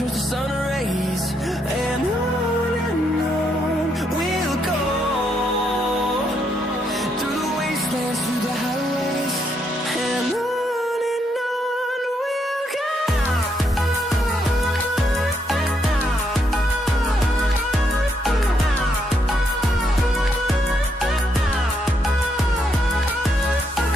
towards the sunrise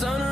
sun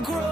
grow.